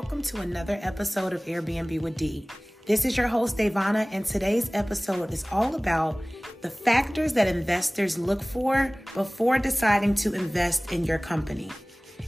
welcome to another episode of Airbnb with D. This is your host, Devana, and today's episode is all about the factors that investors look for before deciding to invest in your company.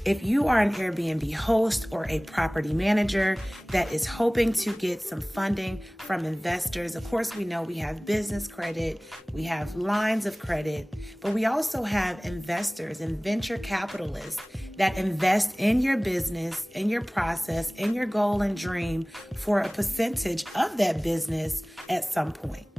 If you are an Airbnb host or a property manager that is hoping to get some funding from investors, of course, we know we have business credit, we have lines of credit, but we also have investors and venture capitalists that invest in your business, in your process, in your goal and dream for a percentage of that business at some point.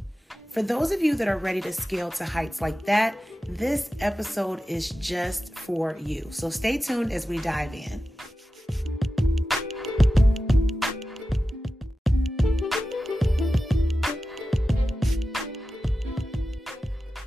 For those of you that are ready to scale to heights like that, this episode is just for you. So stay tuned as we dive in.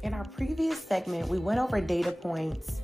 In our previous segment, we went over data points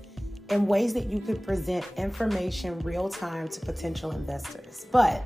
and ways that you could present information real time to potential investors. But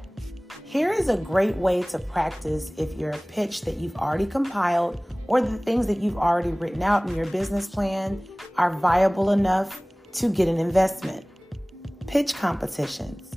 here is a great way to practice if your pitch that you've already compiled or the things that you've already written out in your business plan are viable enough to get an investment. Pitch competitions.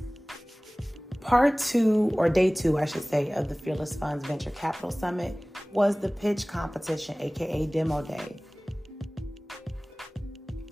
Part two, or day two, I should say, of the Fearless Funds Venture Capital Summit was the pitch competition, aka demo day.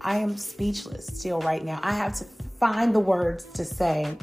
I am speechless still right now. I have to find the words to say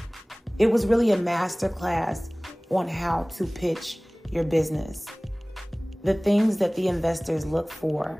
it was really a masterclass on how to pitch your business. The things that the investors look for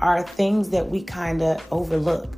are things that we kind of overlook.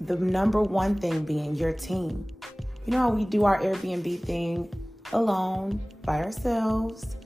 The number one thing being your team. You know how we do our Airbnb thing alone, by ourselves,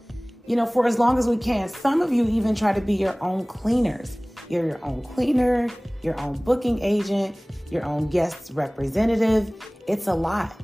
you know, for as long as we can. Some of you even try to be your own cleaners. You're your own cleaner, your own booking agent, your own guest representative. It's a lot.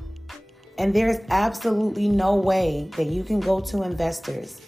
And there's absolutely no way that you can go to investors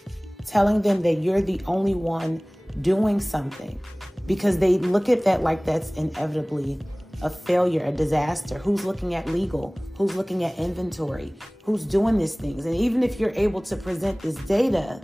telling them that you're the only one doing something because they look at that like that's inevitably a failure, a disaster. Who's looking at legal? Who's looking at inventory? Who's doing these things? And even if you're able to present this data,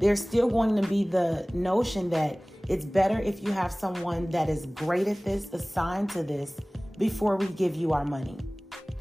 there's still going to be the notion that it's better if you have someone that is great at this assigned to this before we give you our money.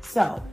So,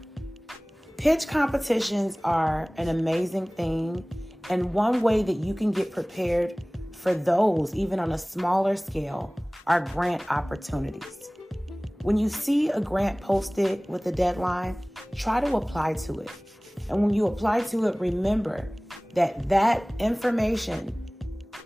Pitch competitions are an amazing thing, and one way that you can get prepared for those, even on a smaller scale, are grant opportunities. When you see a grant posted with a deadline, try to apply to it. And when you apply to it, remember that that information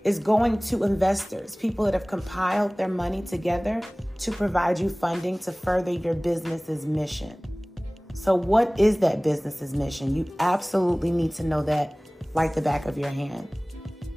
is going to investors, people that have compiled their money together to provide you funding to further your business's mission. So, what is that business's mission? You absolutely need to know that like the back of your hand.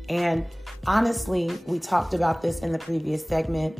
And honestly, we talked about this in the previous segment.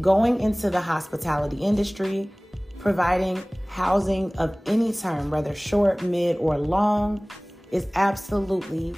Going into the hospitality industry, providing housing of any term, whether short, mid, or long, is absolutely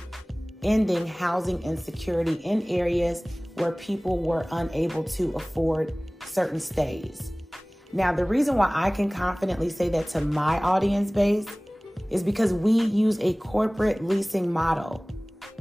ending housing insecurity in areas where people were unable to afford certain stays. Now, the reason why I can confidently say that to my audience base is because we use a corporate leasing model.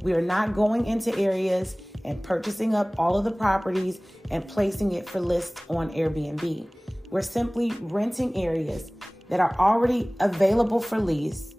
We are not going into areas and purchasing up all of the properties and placing it for list on Airbnb. We're simply renting areas that are already available for lease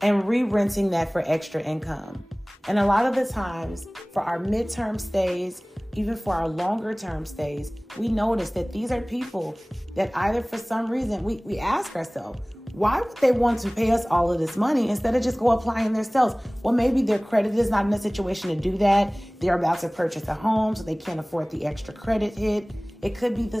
and re renting that for extra income. And a lot of the times, for our midterm stays even for our longer term stays, we notice that these are people that either for some reason we, we ask ourselves, why would they want to pay us all of this money instead of just go applying themselves? Well, maybe their credit is not in a situation to do that. They're about to purchase a home, so they can't afford the extra credit hit. It could be the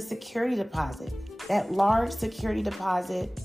security deposit, that large security deposit,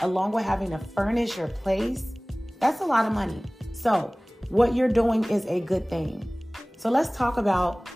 along with having to furnish your place. That's a lot of money. So, what you're doing is a good thing. So, let's talk about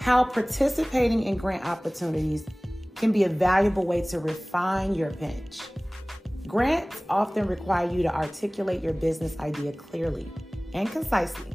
how participating in grant opportunities can be a valuable way to refine your pitch. Grants often require you to articulate your business idea clearly and concisely.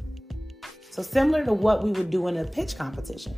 So, similar to what we would do in a pitch competition,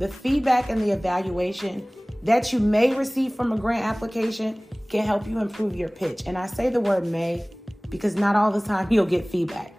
the feedback and the evaluation that you may receive from a grant application can help you improve your pitch. And I say the word may because not all the time you'll get feedback.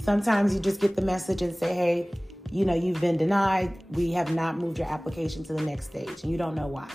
Sometimes you just get the message and say, hey, you know, you've been denied. We have not moved your application to the next stage and you don't know why.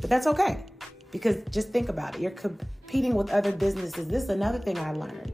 But that's okay. Because just think about it. You're competing with other businesses. This is another thing I learned.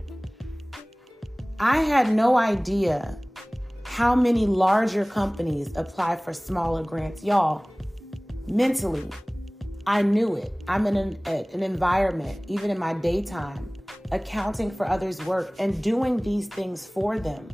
I had no idea how many larger companies apply for smaller grants. Y'all, mentally, I knew it. I'm in an, an environment, even in my daytime, accounting for others' work and doing these things for them.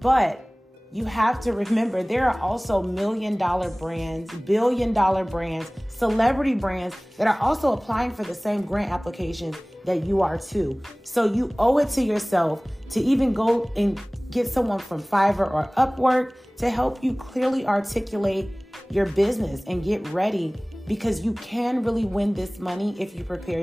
But you have to remember there are also million dollar brands, billion dollar brands, celebrity brands that are also applying for the same grant applications that you are too. So you owe it to yourself to even go and get someone from Fiverr or Upwork to help you clearly articulate your business and get ready because you can really win this money if you prepare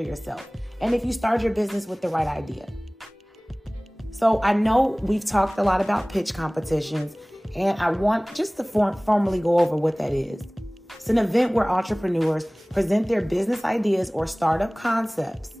yourself and if you start your business with the right idea. So I know we've talked a lot about pitch competitions, and I want just to form, formally go over what that is. It's an event where entrepreneurs present their business ideas or startup concepts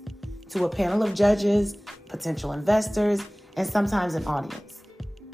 to a panel of judges, potential investors, and sometimes an audience.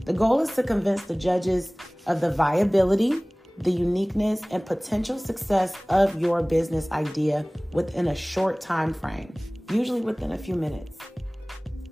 The goal is to convince the judges of the viability, the uniqueness, and potential success of your business idea within a short time frame, usually within a few minutes.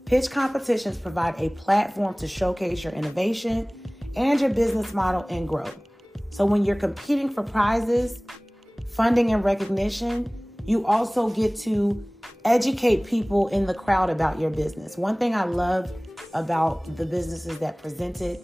Pitch competitions provide a platform to showcase your innovation and your business model and growth. So when you're competing for prizes, funding, and recognition, you also get to educate people in the crowd about your business. One thing I love about the businesses that presented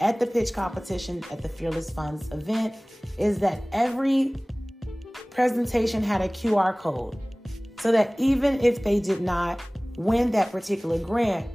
at the pitch competition at the Fearless Funds event is that every presentation had a QR code so that even if they did not win that particular grant,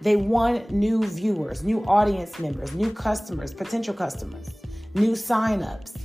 they won new viewers, new audience members, new customers, potential customers, new signups.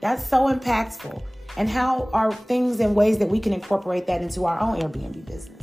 That's so impactful. And how are things and ways that we can incorporate that into our own Airbnb business?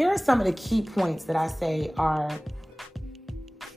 Here are some of the key points that I say are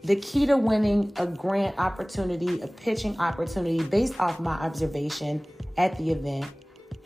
the key to winning a grant opportunity, a pitching opportunity based off my observation at the event.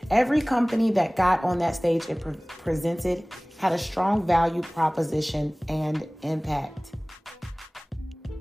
Every company that got on that stage and pre- presented had a strong value proposition and impact.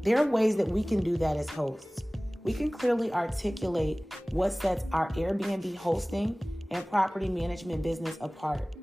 There are ways that we can do that as hosts. We can clearly articulate what sets our Airbnb hosting and property management business apart.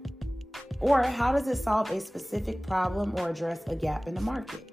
Or how does it solve a specific problem or address a gap in the market?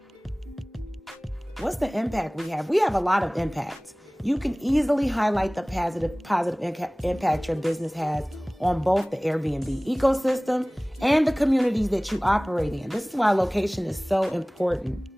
What's the impact we have? We have a lot of impact. You can easily highlight the positive positive impact your business has on both the Airbnb ecosystem and the communities that you operate in. This is why location is so important.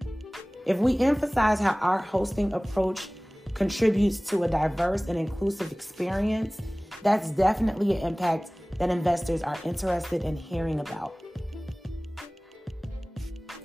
If we emphasize how our hosting approach contributes to a diverse and inclusive experience, that's definitely an impact that investors are interested in hearing about.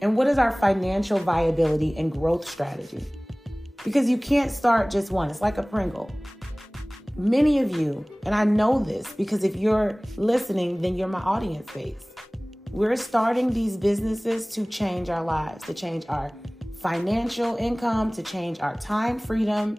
And what is our financial viability and growth strategy? Because you can't start just one, it's like a Pringle. Many of you, and I know this because if you're listening, then you're my audience base. We're starting these businesses to change our lives, to change our financial income, to change our time freedom.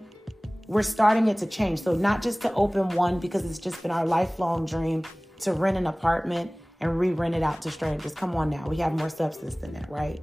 We're starting it to change. So, not just to open one because it's just been our lifelong dream to rent an apartment and re rent it out to strangers. Come on now, we have more substance than that, right?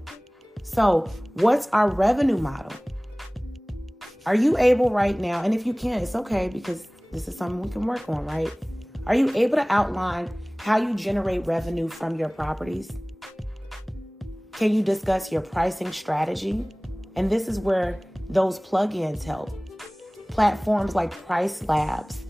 So, what's our revenue model? Are you able right now, and if you can't, it's okay because this is something we can work on, right? Are you able to outline how you generate revenue from your properties? Can you discuss your pricing strategy? And this is where those plugins help. Platforms like Price Labs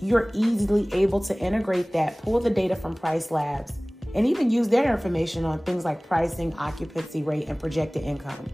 you're easily able to integrate that, pull the data from Price Labs, and even use their information on things like pricing, occupancy rate, and projected income.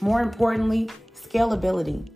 More importantly, scalability.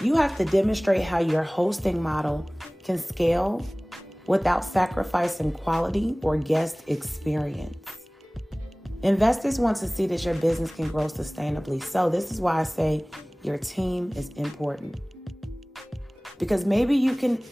You have to demonstrate how your hosting model can scale without sacrificing quality or guest experience. Investors want to see that your business can grow sustainably. So, this is why I say your team is important. Because maybe you can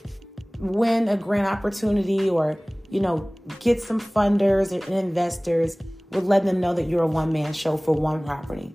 win a grant opportunity or you know get some funders and investors with letting them know that you're a one-man show for one property.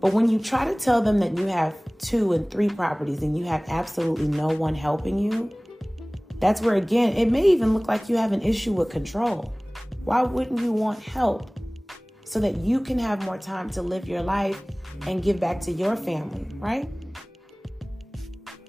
But when you try to tell them that you have two and three properties and you have absolutely no one helping you that's where again it may even look like you have an issue with control. Why wouldn't you want help so that you can have more time to live your life and give back to your family right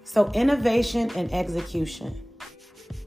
So, innovation and execution.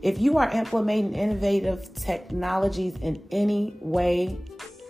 If you are implementing innovative technologies in any way,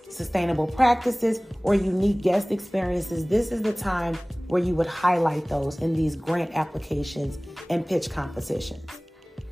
sustainable practices, or unique guest experiences, this is the time where you would highlight those in these grant applications and pitch competitions.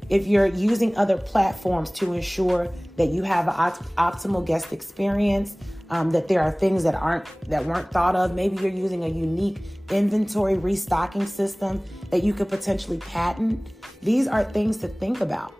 If you're using other platforms to ensure that you have an optimal guest experience, um, that there are things that aren't that weren't thought of. Maybe you're using a unique inventory restocking system that you could potentially patent. These are things to think about.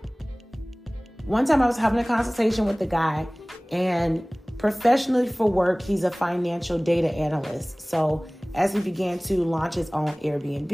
One time I was having a consultation with the guy, and professionally for work, he's a financial data analyst. So as he began to launch his own Airbnb,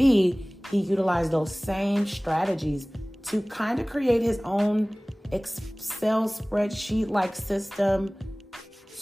he utilized those same strategies to kind of create his own Excel spreadsheet like system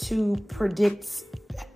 to predict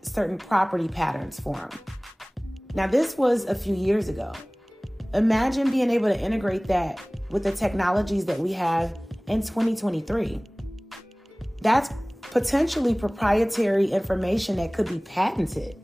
certain property patterns for them. Now, this was a few years ago. Imagine being able to integrate that with the technologies that we have in 2023. That's potentially proprietary information that could be patented.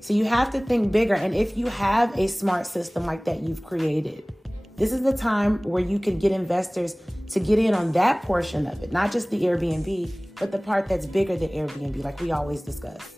So you have to think bigger. And if you have a smart system like that you've created, this is the time where you can get investors to get in on that portion of it, not just the Airbnb, but the part that's bigger than Airbnb, like we always discuss.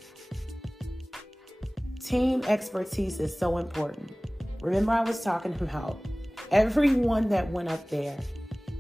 Team expertise is so important. Remember, I was talking about everyone that went up there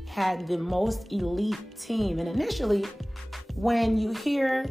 had the most elite team. And initially, when you hear,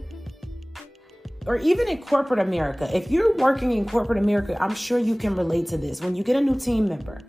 or even in corporate America, if you're working in corporate America, I'm sure you can relate to this. When you get a new team member,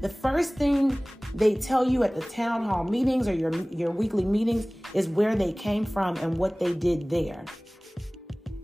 the first thing they tell you at the town hall meetings or your, your weekly meetings is where they came from and what they did there.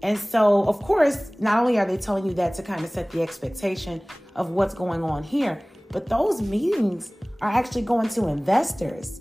And so, of course, not only are they telling you that to kind of set the expectation of what's going on here, but those meetings are actually going to investors.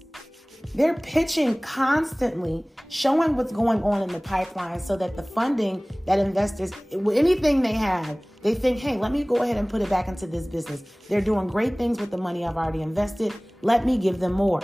They're pitching constantly showing what's going on in the pipeline so that the funding that investors, anything they have, they think, hey, let me go ahead and put it back into this business. They're doing great things with the money I've already invested. Let me give them more.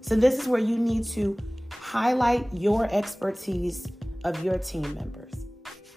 So, this is where you need to highlight your expertise of your team members.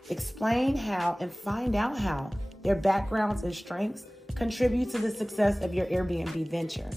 Explain how and find out how their backgrounds and strengths contribute to the success of your Airbnb venture.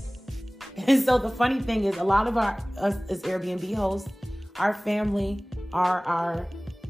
And so the funny thing is, a lot of our us as Airbnb hosts our family, our our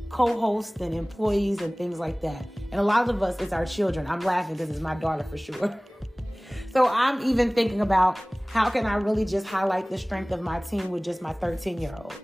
co-hosts and employees and things like that. And a lot of us, it's our children. I'm laughing because it's my daughter for sure. so I'm even thinking about how can I really just highlight the strength of my team with just my 13 year old.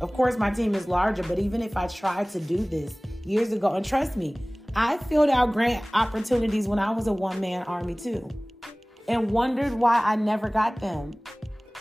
Of course, my team is larger, but even if I tried to do this years ago, and trust me, I filled out grant opportunities when I was a one man army too, and wondered why I never got them.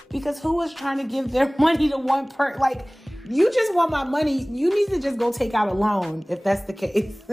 Because who was trying to give their money to one person? Like, you just want my money, you need to just go take out a loan if that's the case.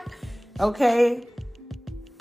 okay?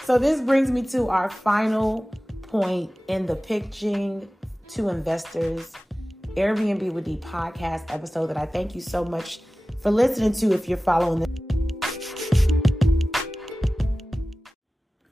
So this brings me to our final point in the pitching to investors Airbnb with D podcast episode that I thank you so much for listening to if you're following this.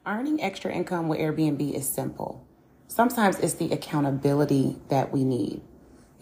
Earning extra income with Airbnb is simple. Sometimes it's the accountability that we need.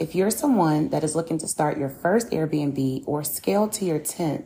If you're someone that is looking to start your first Airbnb or scale to your 10th,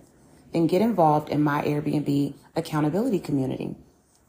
then get involved in my Airbnb accountability community.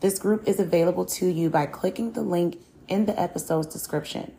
This group is available to you by clicking the link in the episode's description.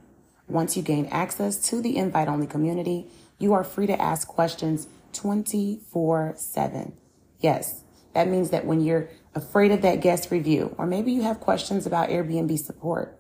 Once you gain access to the invite only community, you are free to ask questions 24 7. Yes, that means that when you're afraid of that guest review, or maybe you have questions about Airbnb support,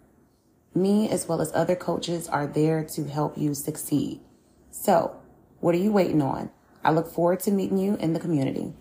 me, as well as other coaches, are there to help you succeed. So, what are you waiting on? I look forward to meeting you in the community.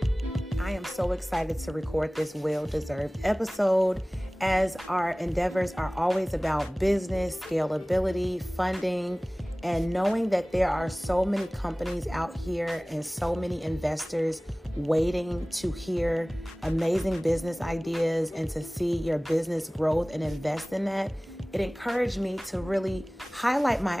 I am so excited to record this well deserved episode as our endeavors are always about business, scalability, funding, and knowing that there are so many companies out here and so many investors waiting to hear amazing business ideas and to see your business growth and invest in that, it encouraged me to really highlight my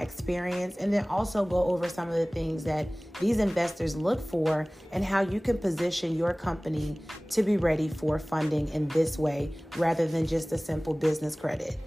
experience and then also go over some of the things that these investors look for and how you can position your company to be ready for funding in this way rather than just a simple business credit.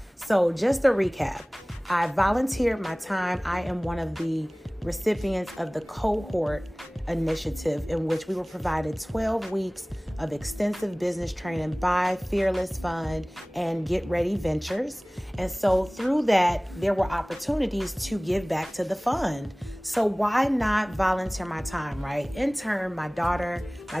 So, just a recap I volunteered my time. I am one of the recipients of the cohort initiative in which we were provided 12 weeks of extensive business training by Fearless Fund and Get Ready Ventures. And so through that, there were opportunities to give back to the fund. So why not volunteer my time, right? In turn, my daughter, my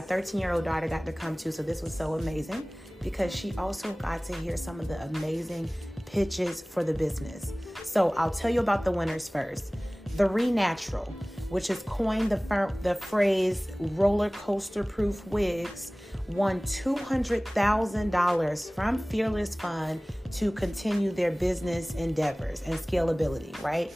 13 year old daughter, got to come too. So this was so amazing because she also got to hear some of the amazing pitches for the business. So I'll tell you about the winners first. The Renatural which has coined the, the phrase roller coaster proof wigs, won $200,000 from Fearless Fund to continue their business endeavors and scalability, right?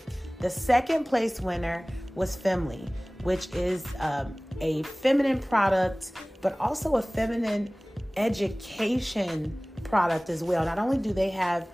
The second place winner was Femly, which is um, a feminine product, but also a feminine education product as well. Not only do they have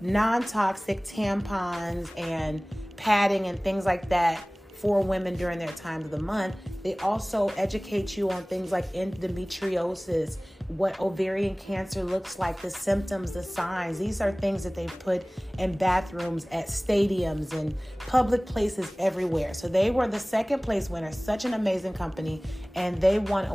non toxic tampons and padding and things like that for women during their time of the month. They also educate you on things like endometriosis, what ovarian cancer looks like, the symptoms, the signs. These are things that they put in bathrooms at stadiums and public places everywhere. So they were the second place winner, such an amazing company, and they won a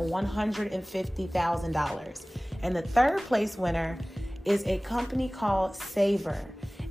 $150,000. And the third place winner is a company called Savor.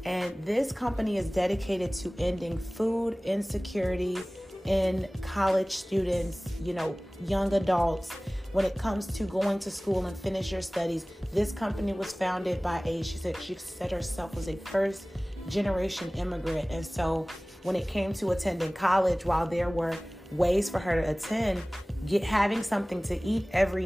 And this company is dedicated to ending food insecurity in college students, you know, young adults. When it comes to going to school and finish your studies, this company was founded by a she said she said herself was a first generation immigrant. And so when it came to attending college, while there were ways for her to attend, get having something to eat every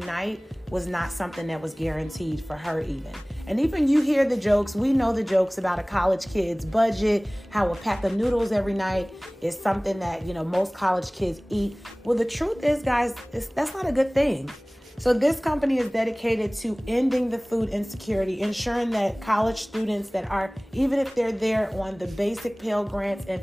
night was not something that was guaranteed for her even. And even you hear the jokes, we know the jokes about a college kid's budget, how a pack of noodles every night is something that, you know, most college kids eat. Well, the truth is, guys, that's not a good thing. So, this company is dedicated to ending the food insecurity, ensuring that college students that are, even if they're there on the basic Pell Grants and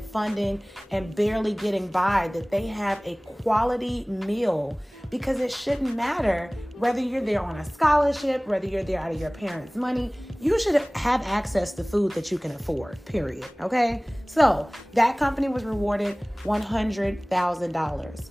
funding and barely getting by, that they have a quality meal because it shouldn't matter whether you're there on a scholarship, whether you're there out of your parents' money, you should have access to food that you can afford, period. Okay? So that company was rewarded $100,000.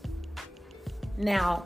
Now,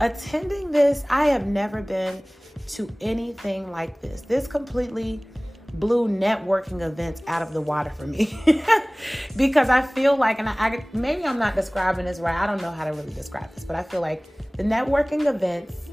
attending this, I have never been to anything like this. This completely blew networking events out of the water for me because I feel like, and I, I, maybe I'm not describing this right. I don't know how to really describe this, but I feel like the networking events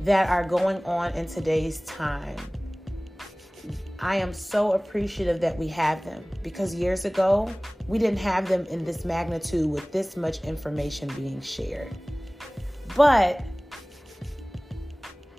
that are going on in today's time. I am so appreciative that we have them because years ago, we didn't have them in this magnitude with this much information being shared. But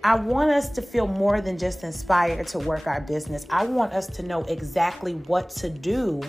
I want us to feel more than just inspired to work our business. I want us to know exactly what to do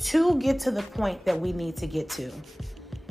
to get to the point that we need to get to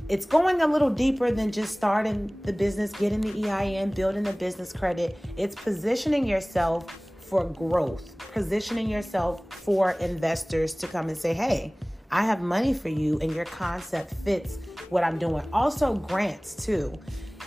it's going a little deeper than just starting the business, getting the EIN, building the business credit. It's positioning yourself for growth, positioning yourself for investors to come and say, hey, I have money for you, and your concept fits what I'm doing. Also, grants too.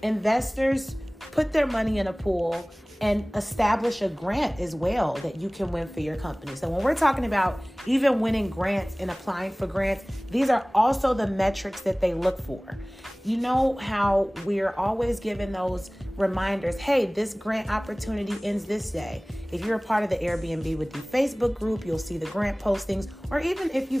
Investors put their money in a pool and establish a grant as well that you can win for your company. So when we're talking about even winning grants and applying for grants, these are also the metrics that they look for. You know how we're always given those reminders, hey, this grant opportunity ends this day. If you're a part of the Airbnb with D Facebook group, you'll see the grant postings, or even if you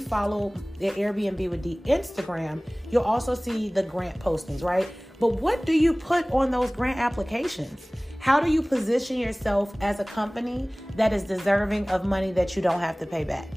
follow the Airbnb with D Instagram, you'll also see the grant postings, right? But what do you put on those grant applications? How do you position yourself as a company that is deserving of money that you don't have to pay back?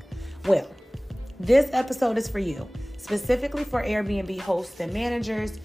Well, this episode is for you, specifically for Airbnb hosts and managers.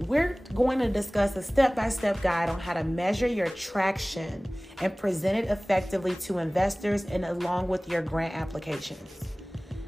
We're going to discuss a step by step guide on how to measure your traction and present it effectively to investors and along with your grant applications.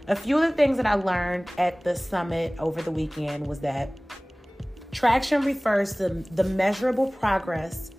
A few of the things that I learned at the summit over the weekend was that traction refers to the measurable progress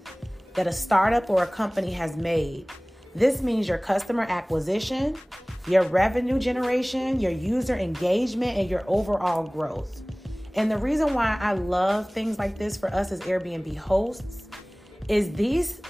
that a startup or a company has made. This means your customer acquisition, your revenue generation, your user engagement, and your overall growth. And the reason why I love things like this for us as Airbnb hosts is these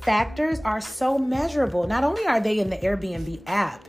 factors are so measurable. Not only are they in the Airbnb app,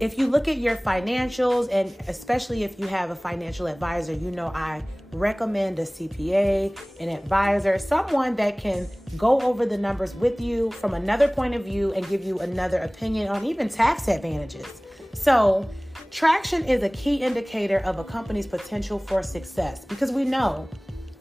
if you look at your financials, and especially if you have a financial advisor, you know I recommend a CPA, an advisor, someone that can go over the numbers with you from another point of view and give you another opinion on even tax advantages. So, traction is a key indicator of a company's potential for success because we know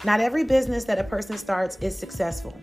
not every business that a person starts is successful.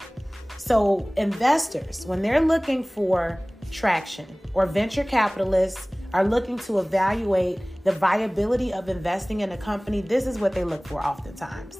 So, investors, when they're looking for traction or venture capitalists are looking to evaluate the viability of investing in a company, this is what they look for oftentimes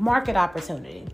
market opportunity.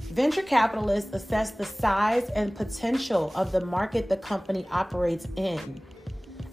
Venture capitalists assess the size and potential of the market the company operates in.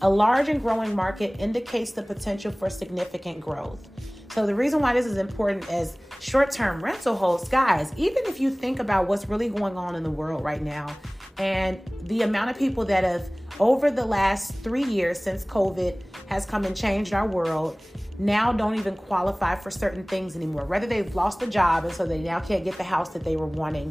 A large and growing market indicates the potential for significant growth. So, the reason why this is important as short term rental holds, guys, even if you think about what's really going on in the world right now and the amount of people that have over the last three years since COVID has come and changed our world, now don't even qualify for certain things anymore. Whether they've lost a job and so they now can't get the house that they were wanting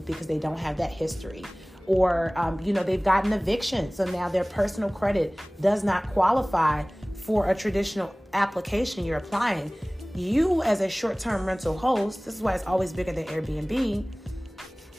because they don't have that history. Or, um, you know, they've gotten eviction. So now their personal credit does not qualify for a traditional application you're applying. You, as a short term rental host, this is why it's always bigger than Airbnb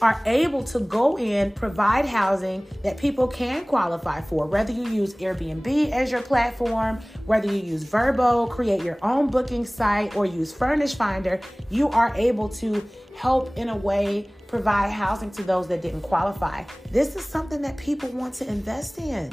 are able to go in, provide housing that people can qualify for. Whether you use Airbnb as your platform, whether you use Vrbo, create your own booking site, or use Furnish Finder, you are able to help in a way provide housing to those that didn't qualify. This is something that people want to invest in.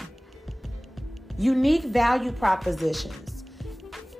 Unique value propositions.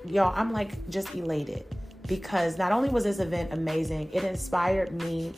Y'all, I'm like just elated because not only was this event amazing, it inspired me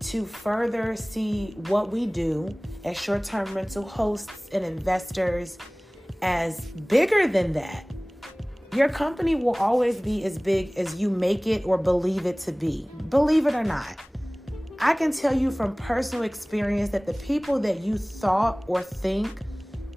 to further see what we do as short term rental hosts and investors as bigger than that. Your company will always be as big as you make it or believe it to be. Believe it or not. I can tell you from personal experience that the people that you thought or think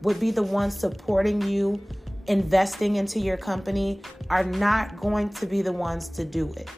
would be the ones supporting you investing into your company are not going to be the ones to do it.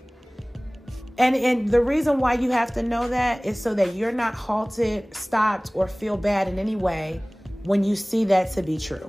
And and the reason why you have to know that is so that you're not halted, stopped, or feel bad in any way when you see that to be true.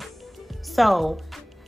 So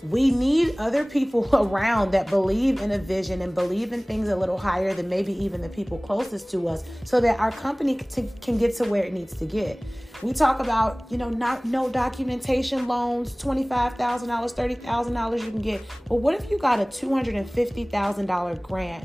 we need other people around that believe in a vision and believe in things a little higher than maybe even the people closest to us so that our company can get to where it needs to get. We talk about, you know, not no documentation loans, $25,000, $30,000 you can get. Well, what if you got a $250,000 grant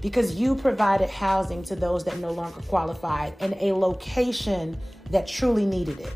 because you provided housing to those that no longer qualified in a location that truly needed it.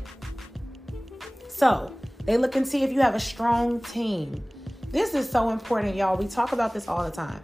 So they look and see if you have a strong team. This is so important, y'all. We talk about this all the time.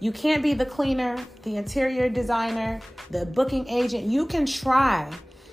You can't be the cleaner, the interior designer, the booking agent. You can try,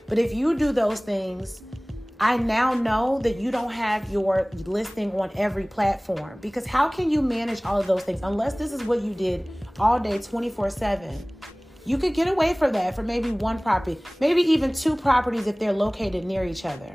but if you do those things, I now know that you don't have your listing on every platform because how can you manage all of those things unless this is what you did all day 24 7? You could get away from that for maybe one property, maybe even two properties if they're located near each other.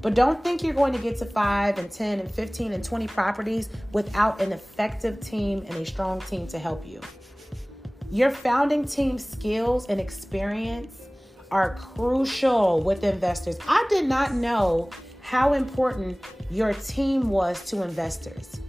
But don't think you're going to get to 5 and 10 and 15 and 20 properties without an effective team and a strong team to help you. Your founding team skills and experience are crucial with investors. I did not know how important your team was to investors.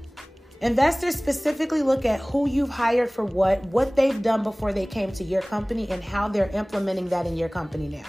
Investors specifically look at who you've hired for what, what they've done before they came to your company, and how they're implementing that in your company now.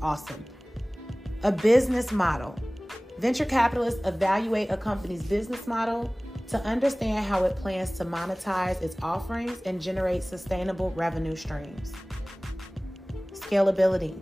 Awesome. A business model. Venture capitalists evaluate a company's business model to understand how it plans to monetize its offerings and generate sustainable revenue streams. Scalability.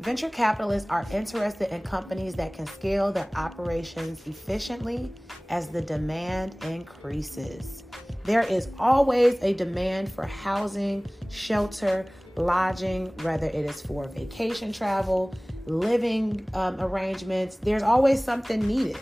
Venture capitalists are interested in companies that can scale their operations efficiently as the demand increases. There is always a demand for housing, shelter, lodging, whether it is for vacation travel, living um, arrangements. There's always something needed.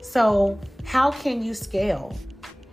So, how can you scale?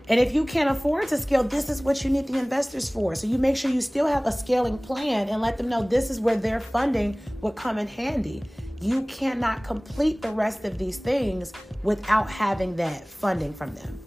And if you can't afford to scale, this is what you need the investors for. So you make sure you still have a scaling plan and let them know this is where their funding would come in handy. You cannot complete the rest of these things without having that funding from them.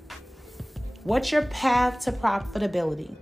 What's your path to profitability?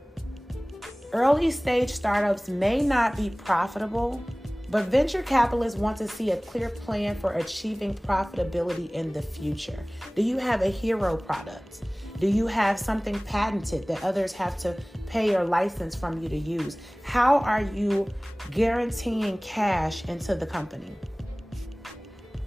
Early stage startups may not be profitable, But venture capitalists want to see a clear plan for achieving profitability in the future. Do you have a hero product? Do you have something patented that others have to pay or license from you to use? How are you guaranteeing cash into the company?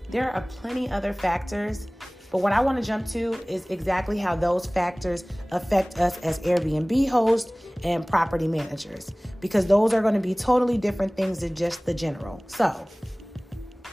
There are plenty other factors, but what I want to jump to is exactly how those factors affect us as Airbnb hosts and property managers, because those are going to be totally different things than just the general. So,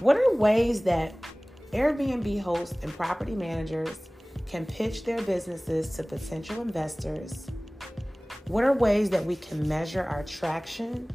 what are ways that Airbnb hosts and property managers can pitch their businesses to potential investors? What are ways that we can measure our traction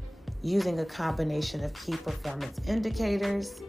using a combination of key performance indicators?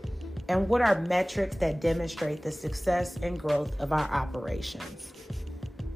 And what are metrics that demonstrate the success and growth of our operations?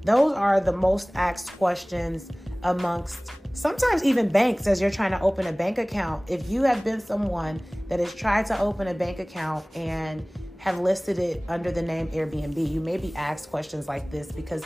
Those are the most asked questions amongst sometimes even banks as you're trying to open a bank account. If you have been someone that has tried to open a bank account and have listed it under the name Airbnb, you may be asked questions like this because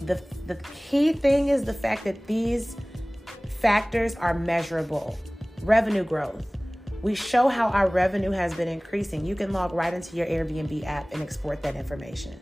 the the key thing is the fact that these factors are measurable. Revenue growth, we show how our revenue has been increasing. You can log right into your Airbnb app and export that information.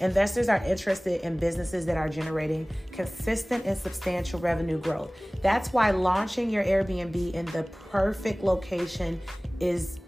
Investors are interested in businesses that are generating consistent and substantial revenue growth. That's why launching your Airbnb in the perfect location is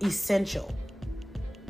essential.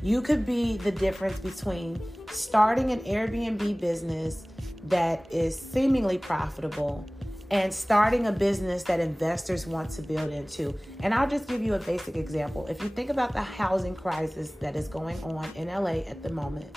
You could be the difference between starting an Airbnb business that is seemingly profitable and starting a business that investors want to build into. And I'll just give you a basic example. If you think about the housing crisis that is going on in LA at the moment,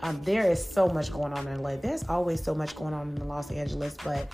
um, there is so much going on in LA. There's always so much going on in Los Angeles, but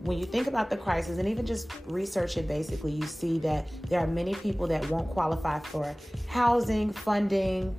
when you think about the crisis and even just research it basically, you see that there are many people that won't qualify for housing, funding,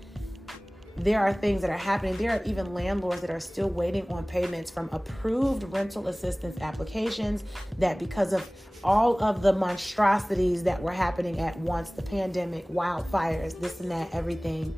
there are things that are happening. There are even landlords that are still waiting on payments from approved rental assistance applications that because of all of the monstrosities that were happening at once the pandemic, wildfires, this and that, everything,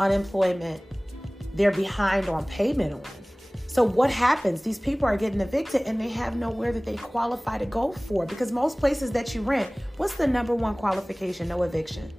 unemployment they're behind on payment on. So what happens? These people are getting evicted and they have nowhere that they qualify to go for because most places that you rent, what's the number one qualification? No eviction.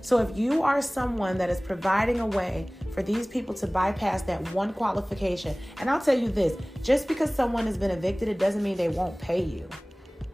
So if you are someone that is providing a way for these people to bypass that one qualification, and I'll tell you this just because someone has been evicted, it doesn't mean they won't pay you.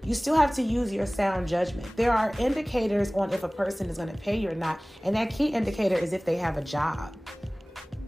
You still have to use your sound judgment. There are indicators on if a person is going to pay you or not, and that key indicator is if they have a job.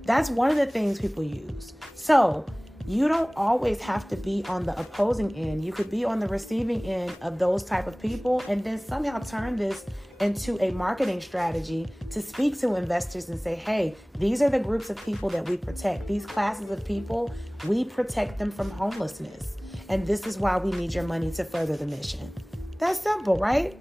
That's one of the things people use. So, you don't always have to be on the opposing end. You could be on the receiving end of those type of people and then somehow turn this into a marketing strategy to speak to investors and say, "Hey, these are the groups of people that we protect. These classes of people, we protect them from homelessness. And this is why we need your money to further the mission." That's simple, right?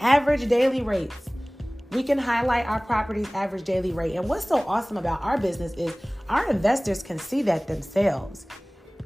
Average daily rates. We can highlight our property's average daily rate. And what's so awesome about our business is our investors can see that themselves.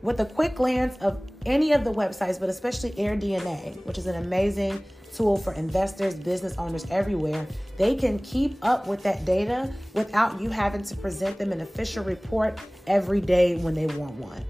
With a quick glance of any of the websites, but especially AirDNA, which is an amazing tool for investors, business owners everywhere, they can keep up with that data without you having to present them an official report every day when they want one.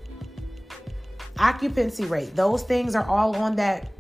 Occupancy rate, those things are all on that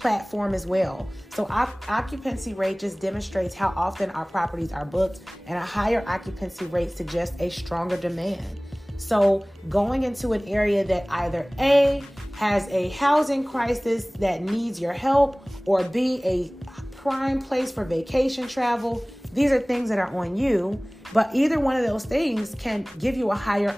platform as well. So, op- occupancy rate just demonstrates how often our properties are booked, and a higher occupancy rate suggests a stronger demand. So, going into an area that either A has a housing crisis that needs your help, or B, a prime place for vacation travel, these are things that are on you. But either one of those things can give you a higher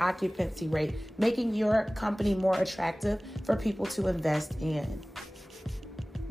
occupancy rate, making your company more attractive for people to invest in.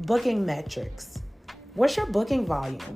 Booking metrics. What's your booking volume?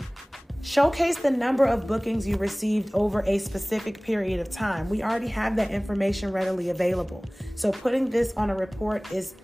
Showcase the number of bookings you received over a specific period of time. We already have that information readily available. So putting this on a report is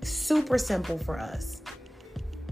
super simple for us.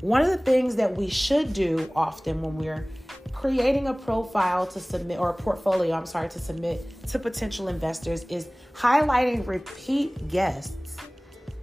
One of the things that we should do often when we're creating a profile to submit or a portfolio, I'm sorry, to submit to potential investors is highlighting repeat guests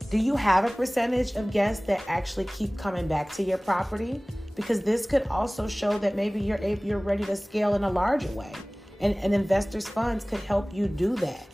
do you have a percentage of guests that actually keep coming back to your property? Because this could also show that maybe you're able, you're ready to scale in a larger way, and, and investors' funds could help you do that.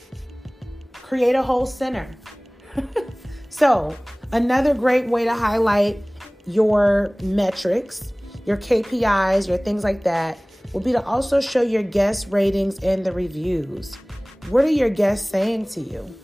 Create a whole center. so, another great way to highlight your metrics, your KPIs, your things like that, will be to also show your guest ratings and the reviews. What are your guests saying to you?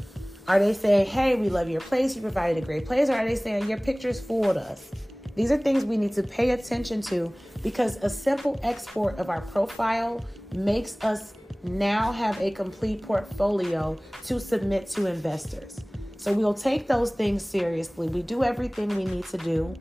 Are they saying, hey, we love your place, you provided a great place? Or are they saying, your pictures fooled us? These are things we need to pay attention to because a simple export of our profile makes us now have a complete portfolio to submit to investors. So we'll take those things seriously. We do everything we need to do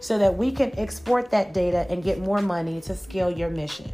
so that we can export that data and get more money to scale your mission.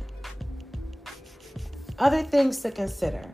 Other things to consider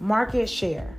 market share.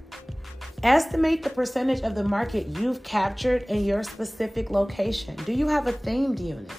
Estimate the percentage of the market you've captured in your specific location. Do you have a themed unit?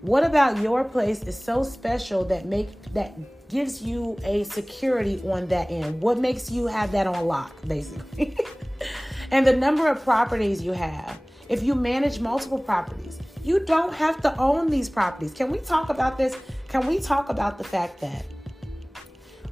What about your place is so special that make that gives you a security on that end? What makes you have that on lock, basically? and the number of properties you have. If you manage multiple properties, you don't have to own these properties. Can we talk about this? Can we talk about the fact that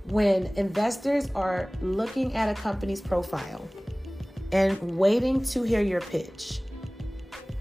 when investors are looking at a company's profile and waiting to hear your pitch,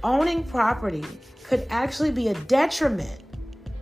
owning property could actually be a detriment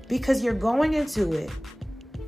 because you're going into it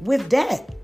with debt.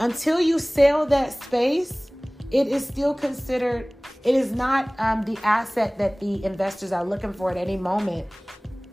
Until you sell that space, it is still considered, it is not um, the asset that the investors are looking for at any moment.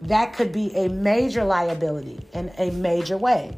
That could be a major liability in a major way.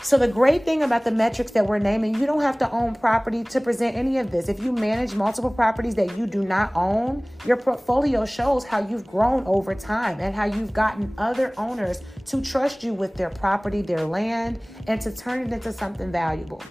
So, the great thing about the metrics that we're naming, you don't have to own property to present any of this. If you manage multiple properties that you do not own, your portfolio shows how you've grown over time and how you've gotten other owners to trust you with their property, their land, and to turn it into something valuable.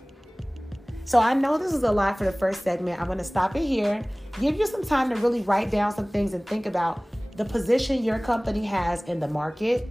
So, I know this is a lot for the first segment. I'm going to stop it here, give you some time to really write down some things and think about the position your company has in the market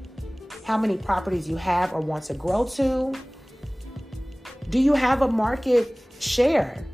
how many properties you have or want to grow to. Do you have a market share?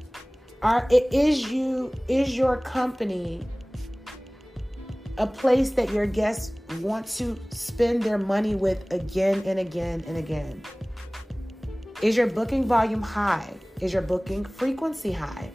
Are is you is your company a place that your guests want to spend their money with again and again and again? Is your booking volume high? Is your booking frequency high?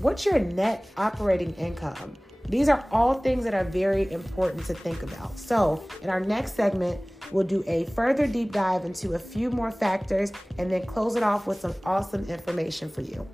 What's your net operating income? These are all things that are very important to think about. So, in our next segment, we'll do a further deep dive into a few more factors and then close it off with some awesome information for you.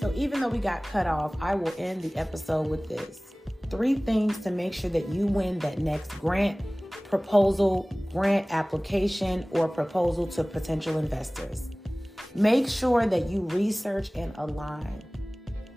So, even though we got cut off, I will end the episode with this three things to make sure that you win that next grant, proposal, grant application or proposal to potential investors. Make sure that you research and align.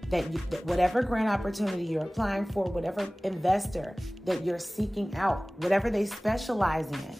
That, you, that whatever grant opportunity you're applying for, whatever investor that you're seeking out, whatever they specialize in,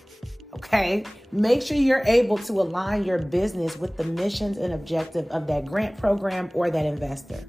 okay? Make sure you're able to align your business with the missions and objective of that grant program or that investor.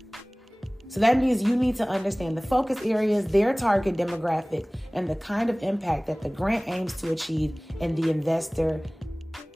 So that means you need to understand the focus areas, their target demographic, and the kind of impact that the grant aims to achieve and the investor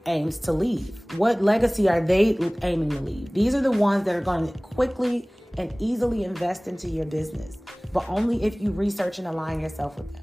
aims to leave. What legacy are they aiming to leave? These are the ones that are going to quickly and easily invest into your business, but only if you research and align yourself with them.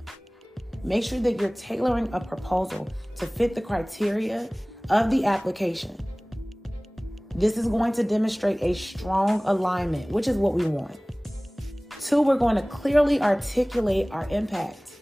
Make sure that you're tailoring a proposal to fit the criteria of the application. This is going to demonstrate a strong alignment, which is what we want. Two, we're going to clearly articulate our impact.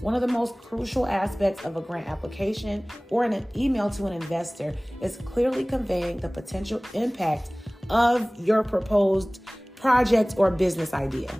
One of the most crucial aspects of a grant application or an email to an investor is clearly conveying the potential impact of your proposed project or business idea.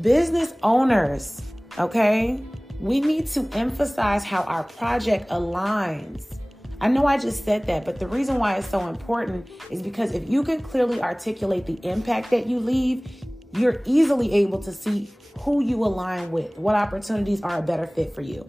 Business owners, okay, we need to emphasize how our project aligns I know I just said that, but the reason why it's so important is because if you can clearly articulate the impact that you leave, you're easily able to see who you align with, what opportunities are a better fit for you.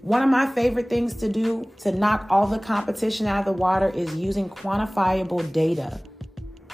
One of my favorite things to do to knock all the competition out of the water is using quantifiable data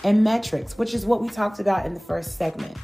and metrics, which is what we talked about in the first segment.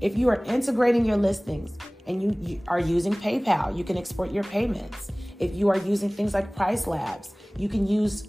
If you are integrating your listings and you, you are using PayPal, you can export your payments. If you are using things like Price Labs, you can use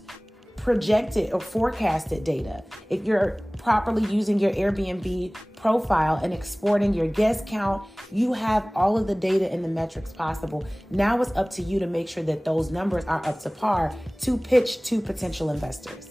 projected or forecasted data, if you're properly using your Airbnb profile and exporting your guest count, you have all of the data and the metrics possible. Now it's up to you to make sure that those numbers are up to par to pitch to potential investors.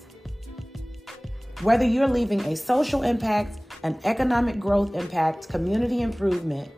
Whether you're leaving a social impact, an economic growth impact, community improvement,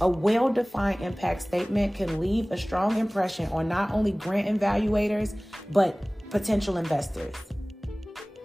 a well defined impact statement can leave a strong impression on not only grant evaluators, but potential investors.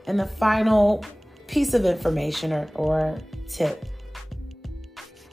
And the final piece of information or, or tip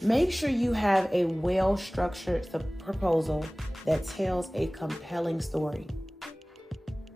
make sure you have a well structured proposal that tells a compelling story.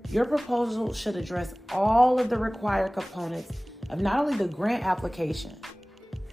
Your proposal should address all of the required components of not only the grant application,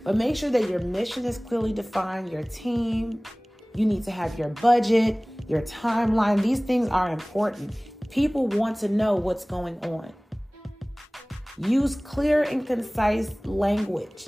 but make sure that your mission is clearly defined, your team, you need to have your budget, your timeline. These things are important. People want to know what's going on. Use clear and concise language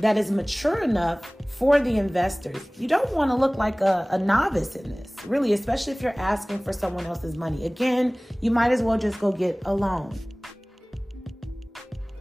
that is mature enough for the investors. You don't want to look like a, a, novice in this, really, especially if you're asking for someone else's money. Again, you might as well just go get a loan.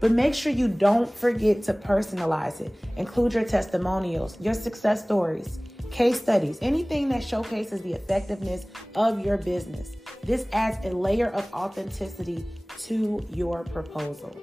But make sure you don't forget to personalize it. Include your testimonials, your success stories, case studies, anything that showcases the effectiveness of your business. This adds a layer of authenticity to your proposal.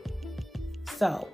So,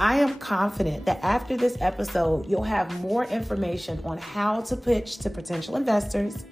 I am confident that after this episode, you'll have more information on how to pitch to potential investors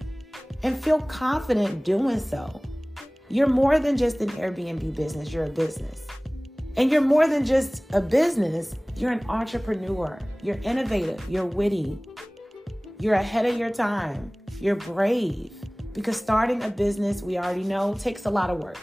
and feel confident doing so. You're more than just an Airbnb business, you're a business. And you're more than just a business, you're an entrepreneur. You're innovative, you're witty, you're ahead of your time, you're brave. Because starting a business, we already know, takes a lot of work.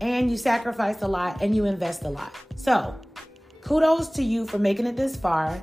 And you sacrifice a lot and you invest a lot. So, kudos to you for making it this far.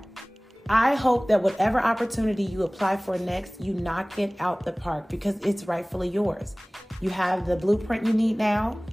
I hope that whatever opportunity you apply for next, you knock it out the park because it's rightfully yours. You have the blueprint you need now.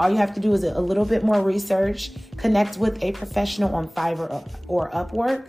All you have to do is a little bit more research, connect with a professional on Fiverr or Upwork.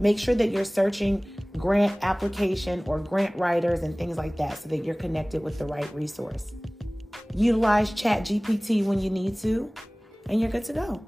Make sure that you're searching grant application or grant writers and things like that so that you're connected with the right resource. Utilize ChatGPT when you need to, and you're good to go.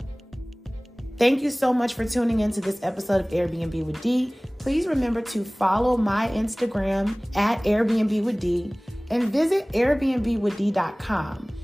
Thank you so much for tuning into this episode of Airbnb with D. Please remember to follow my Instagram at Airbnb with D and visit airbnbwithd.com.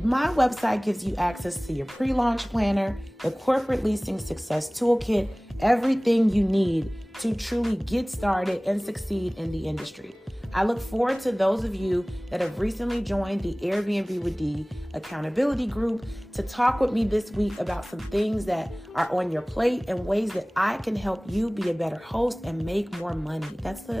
My website gives you access to your pre launch planner, the corporate leasing success toolkit, everything you need to truly get started and succeed in the industry. I look forward to those of you that have recently joined the Airbnb with D accountability group to talk with me this week about some things that are on your plate and ways that I can help you be a better host and make more money. That's the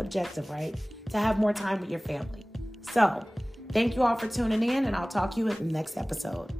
objective, right? To have more time with your family. So, thank you all for tuning in, and I'll talk to you in the next episode.